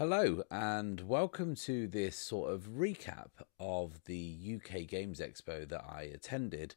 Hello, and welcome to this sort of recap of the UK Games Expo that I attended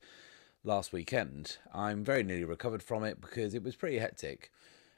last weekend. I'm very nearly recovered from it because it was pretty hectic.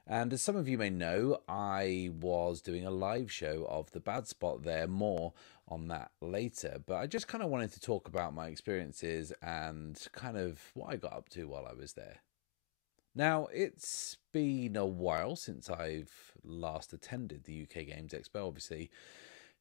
And as some of you may know, I was doing a live show of the bad spot there, more on that later. But I just kind of wanted to talk about my experiences and kind of what I got up to while I was there. Now, it's been a while since I've last attended the UK Games Expo. Obviously,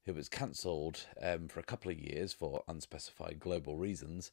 it was cancelled um, for a couple of years for unspecified global reasons.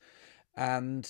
And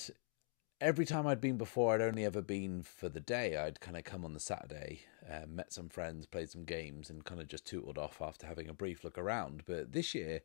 every time I'd been before, I'd only ever been for the day. I'd kind of come on the Saturday, uh, met some friends, played some games, and kind of just tootled off after having a brief look around. But this year,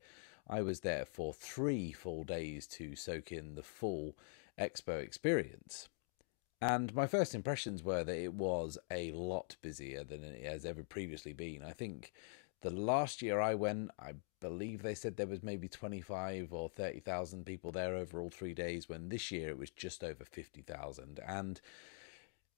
I was there for three full days to soak in the full expo experience. And my first impressions were that it was a lot busier than it has ever previously been. I think the last year I went, I believe they said there was maybe 25 or 30,000 people there over all three days, when this year it was just over 50,000. And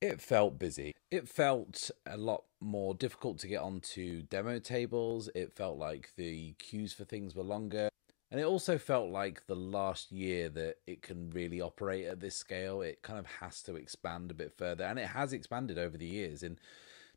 it felt busy. It felt a lot more difficult to get onto demo tables. It felt like the queues for things were longer. And it also felt like the last year that it can really operate at this scale, it kind of has to expand a bit further. And it has expanded over the years. In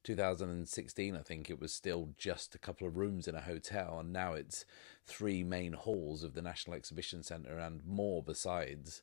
2016, I think it was still just a couple of rooms in a hotel, and now it's three main halls of the National Exhibition Centre and more besides.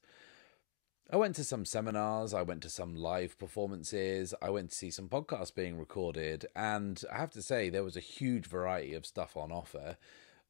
I went to some seminars, I went to some live performances, I went to see some podcasts being recorded, and I have to say, there was a huge variety of stuff on offer.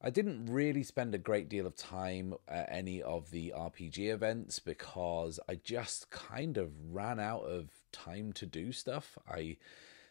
I didn't really spend a great deal of time at any of the RPG events because I just kind of ran out of time to do stuff. I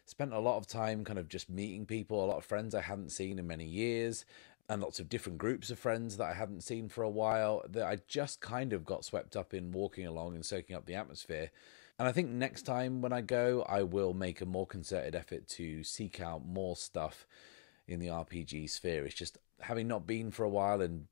spent a lot of time kind of just meeting people, a lot of friends I hadn't seen in many years, and lots of different groups of friends that I hadn't seen for a while. That I just kind of got swept up in walking along and soaking up the atmosphere. And I think next time when I go, I will make a more concerted effort to seek out more stuff in the RPG sphere. It's just having not been for a while and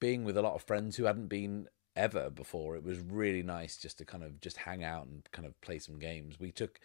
being with a lot of friends who hadn't been ever before. It was really nice just to kind of just hang out and kind of play some games. We took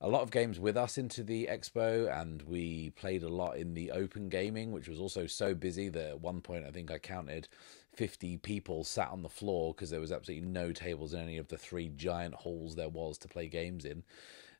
a lot of games with us into the expo and we played a lot in the open gaming which was also so busy that at one point i think i counted 50 people sat on the floor because there was absolutely no tables in any of the three giant halls there was to play games in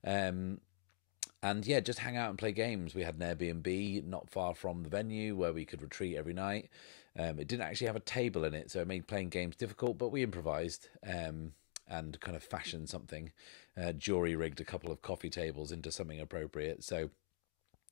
um, and yeah, just hang out and play games. We had an Airbnb not far from the venue where we could retreat every night. Um, it didn't actually have a table in it, so it made playing games difficult, but we improvised um, and kind of fashioned something. Uh, jury rigged a couple of coffee tables into something appropriate. So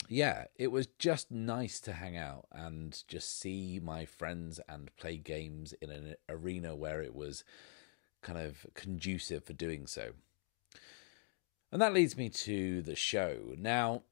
yeah, it was just nice to hang out and just see my friends and play games in an arena where it was kind of conducive for doing so. And that leads me to the show. Now,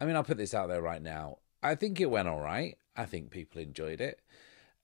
I mean, I'll put this out there right now. I think it went all right. I think people enjoyed it.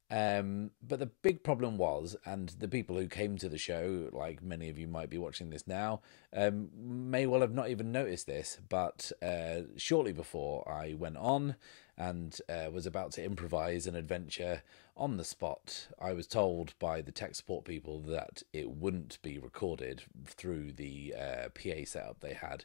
Um, but the big problem was, and the people who came to the show, like many of you might be watching this now, um, may well have not even noticed this. But uh, shortly before I went on and uh, was about to improvise an adventure on the spot, I was told by the tech support people that it wouldn't be recorded through the uh, PA setup they had.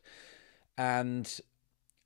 And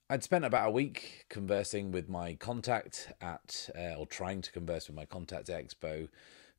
I'd spent about a week conversing with my contact at, uh, or trying to converse with my contact at Expo,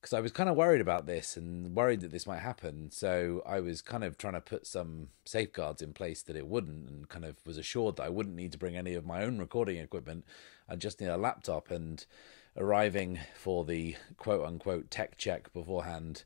because I was kind of worried about this and worried that this might happen. So I was kind of trying to put some safeguards in place that it wouldn't, and kind of was assured that I wouldn't need to bring any of my own recording equipment. I just need a laptop. And arriving for the quote unquote tech check beforehand,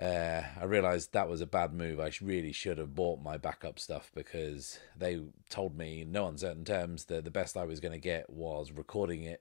uh, I realized that was a bad move. I really should have bought my backup stuff because they told me no uncertain terms that the best I was going to get was recording it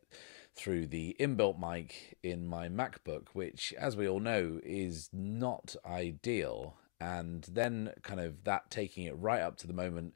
through the inbuilt mic in my MacBook, which, as we all know, is not ideal. And then, kind of that taking it right up to the moment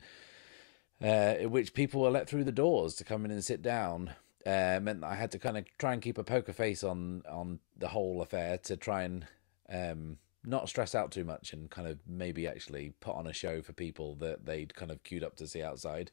uh, in which people were let through the doors to come in and sit down. Uh, meant that I had to kind of try and keep a poker face on on the whole affair to try and um, not stress out too much and kind of maybe actually put on a show for people that they'd kind of queued up to see outside.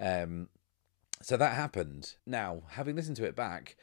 Um, so that happened. Now, having listened to it back,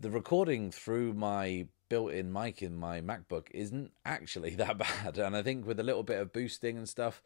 the recording through my built-in mic in my MacBook isn't actually that bad, and I think with a little bit of boosting and stuff,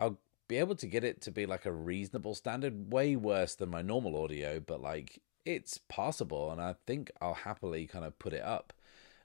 I'll be able to get it to be like a reasonable standard, way worse than my normal audio, but like it's passable, and I think I'll happily kind of put it up.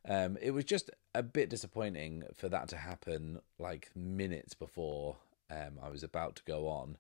Um, it was just a bit disappointing for that to happen like minutes before um, I was about to go on,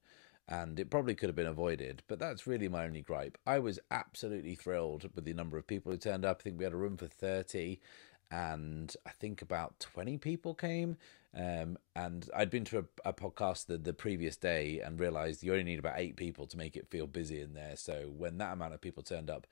and it probably could have been avoided. But that's really my only gripe. I was absolutely thrilled with the number of people who turned up. I think we had a room for 30, and I think about 20 people came. Um, and I'd been to a, a podcast the, the previous day and realized you only need about eight people to make it feel busy in there. So when that amount of people turned up,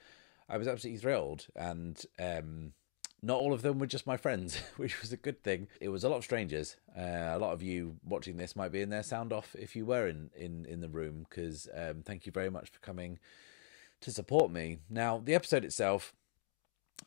I was absolutely thrilled. And um, not all of them were just my friends, which was a good thing. It was a lot of strangers. Uh, a lot of you watching this might be in there. Sound off if you were in in in the room, because um, thank you very much for coming to support me. Now, the episode itself,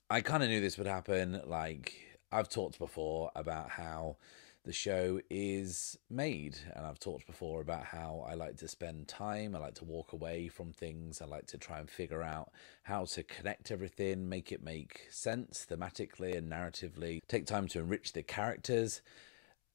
I kind of knew this would happen. Like I've talked before about how the show is made. And I've talked before about how I like to spend time, I like to walk away from things, I like to try and figure out how to connect everything, make it make sense thematically and narratively, take time to enrich the characters.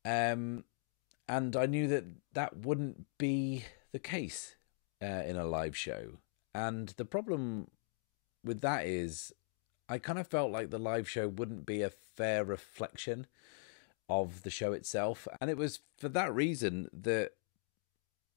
Um, and I knew that that wouldn't be the case uh, in a live show. And the problem with that is, I kind of felt like the live show wouldn't be a fair reflection of the show itself. And it was for that reason that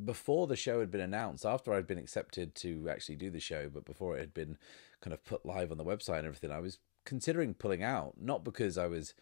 before the show had been announced, after I'd been accepted to actually do the show, but before it had been kind of put live on the website and everything, I was considering pulling out, not because I was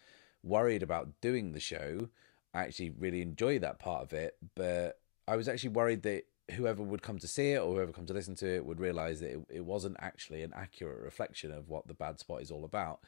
worried about doing the show. I actually really enjoy that part of it, but I was actually worried that whoever would come to see it or whoever come to listen to it would realize that it, it wasn't actually an accurate reflection of what the bad spot is all about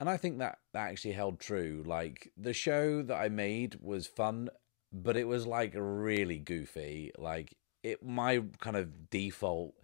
and I think that that actually held true. Like the show that I made was fun, but it was like really goofy. Like it, my kind of default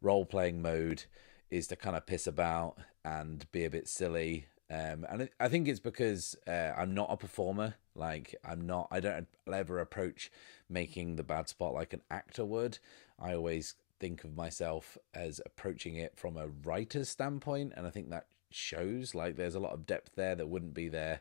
role playing mode is to kind of piss about and be a bit silly. Um, and I think it's because uh, I'm not a performer. Like I'm not. I don't ever approach making the bad spot like an actor would. I always think of myself as approaching it from a writer's standpoint, and I think that shows. Like there's a lot of depth there that wouldn't be there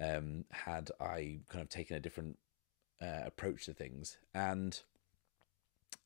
um, had I kind of taken a different uh, approach to things. And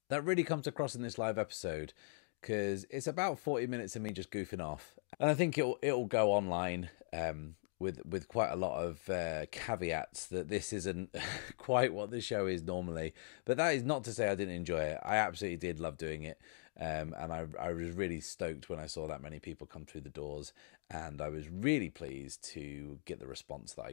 that really comes across in this live episode because it's about 40 minutes of me just goofing off. And I think it'll it'll go online um, with with quite a lot of uh, caveats that this isn't quite what the show is normally. But that is not to say I didn't enjoy it. I absolutely did love doing it. Um, and I, I was really stoked when I saw that many people come through the doors. And I was really pleased to get the response that I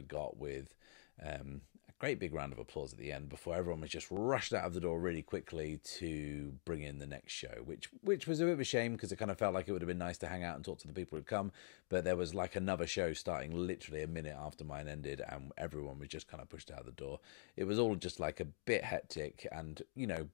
got with um, a great big round of applause at the end before everyone was just rushed out of the door really quickly to bring in the next show, which which was a bit of a shame because it kind of felt like it would have been nice to hang out and talk to the people who'd come. But there was like another show starting literally a minute after mine ended, and everyone was just kind of pushed out of the door. It was all just like a bit hectic and, you know,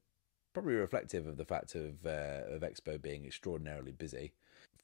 probably reflective of the fact of uh, of Expo being extraordinarily busy.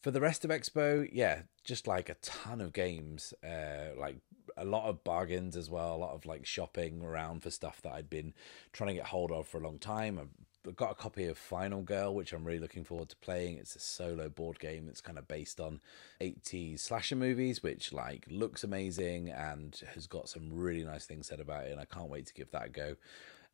For the rest of Expo, yeah, just like a ton of games, uh, like a lot of bargains as well, a lot of like shopping around for stuff that I'd been trying to get hold of for a long time. I've got a copy of Final Girl, which I'm really looking forward to playing. It's a solo board game that's kind of based on 80s slasher movies, which like looks amazing and has got some really nice things said about it, and I can't wait to give that a go.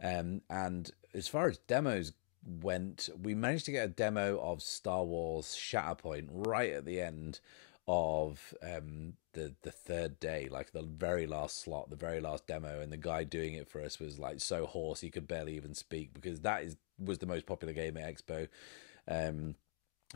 Um, and as far as demos went, we managed to get a demo of Star Wars Shatterpoint right at the end of um, the the third day, like the very last slot, the very last demo, and the guy doing it for us was like so hoarse he could barely even speak because that is was the most popular game at Expo. Um,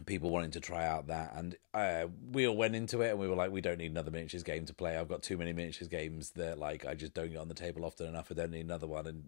people wanting to try out that. And uh, we all went into it and we were like we don't need another miniatures game to play. I've got too many miniatures games that like i just don't get on the table often enough. I don't need another one. And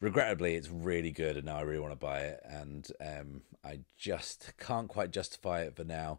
regrettably, it's really good, and now I really want to buy it, and um, I just can't quite justify it for now.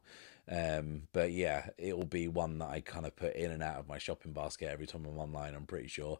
Um, but yeah, it will be one that I kind of put in and out of my shopping basket every time I'm online. I'm pretty sure.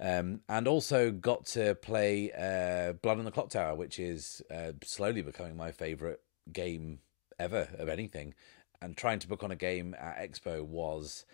Um, and also got to play uh, Blood on the Clock Tower, which is uh, slowly becoming my favorite game ever of anything. And trying to book on a game at Expo was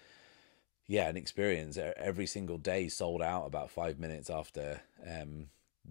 yeah, an experience. Every single day sold out about five minutes after um,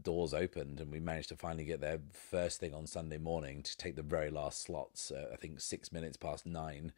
doors opened and we managed to finally get there first thing on Sunday morning to take the very last slots. Uh, I think six minutes past nine,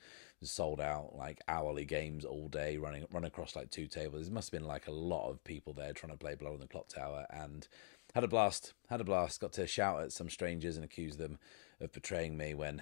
sold out like hourly games all day, running run across like two tables. There must have been like a lot of people there trying to play Blood on the Clock Tower and had a blast. Had a blast. Got to shout at some strangers and accuse them of betraying me when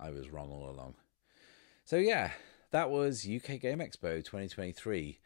I was wrong all along. So yeah, that was UK Game Expo 2023.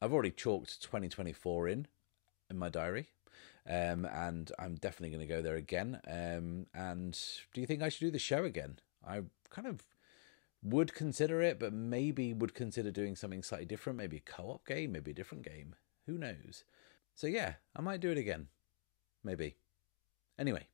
I've already chalked 2024 in in my diary. Um, and I'm definitely going to go there again. Um, and do you think I should do the show again? I kind of would consider it, but maybe would consider doing something slightly different, maybe a co op game, maybe a different game. Who knows? So, yeah, I might do it again. Maybe. Anyway,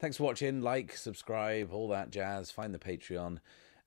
thanks for watching. Like, subscribe, all that jazz. Find the Patreon.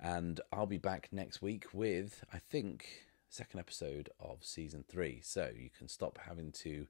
And I'll be back next week with, I think, second episode of season three. So you can stop having to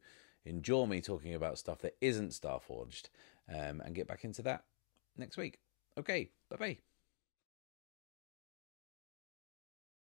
enjoy me talking about stuff that isn't Starforged um, and get back into that next week. Okay, bye bye.